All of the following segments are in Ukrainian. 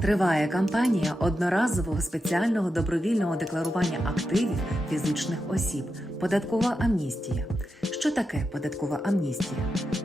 Триває кампанія одноразового спеціального добровільного декларування активів фізичних осіб. Податкова амністія. Що таке податкова амністія?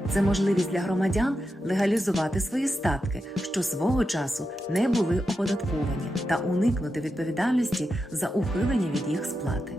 Це можливість для громадян легалізувати свої статки, що свого часу не були оподатковані, та уникнути відповідальності за ухилення від їх сплати.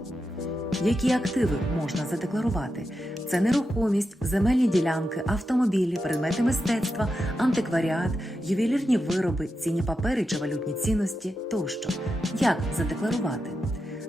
Які активи можна задекларувати? Це нерухомість, земельні ділянки, автомобілі, предмети мистецтва, антикваріат, ювелірні вироби, цінні папери чи валютні цінності тощо. Як задекларувати?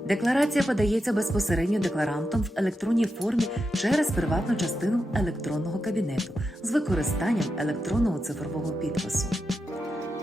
Декларація подається безпосередньо декларантом в електронній формі через приватну частину електронного кабінету з використанням електронного цифрового підпису.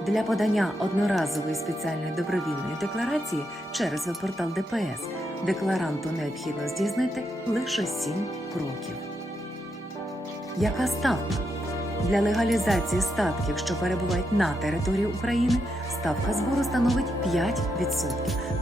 Для подання одноразової спеціальної добровільної декларації через веб-портал ДПС декларанту необхідно здійснити лише 7 кроків. Яка ставка? Для легалізації статків, що перебувають на території України, ставка збору становить 5%,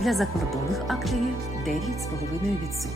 для закордонних активів 9,5%.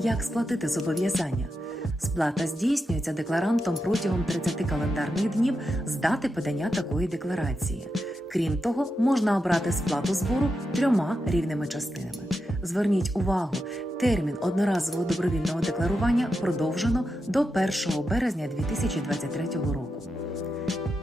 Як сплатити зобов'язання? Сплата здійснюється декларантом протягом 30 календарних днів з дати подання такої декларації. Крім того, можна обрати сплату збору трьома рівними частинами. Зверніть увагу, термін одноразового добровільного декларування продовжено до 1 березня 2023 року.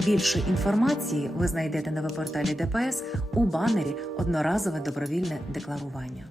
Більше інформації ви знайдете на веб-порталі ДПС у банері Одноразове добровільне декларування.